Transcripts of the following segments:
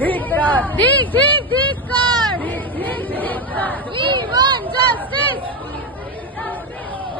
ধিক্কার ধিক ধিক ধিক্কার ধিক ধিক ধিক্কার We want justice.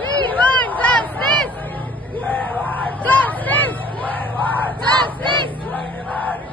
We want justice. Justice. Justice.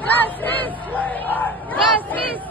Justice. Justice.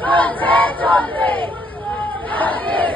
চলছে চলবে আজীবন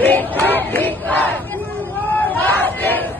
Big, big, big, big,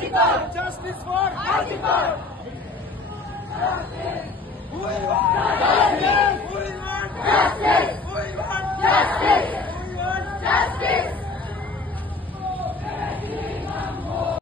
RG Kar! Justice for RG Kar! Justice! We want justice! We want justice! We want justice!